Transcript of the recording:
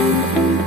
嗯。